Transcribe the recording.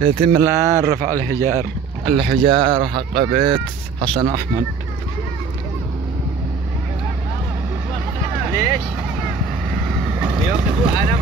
يتم الآن رفع الحجار الحجار حق بيت حسن أحمد ليش؟ ياخذوا علم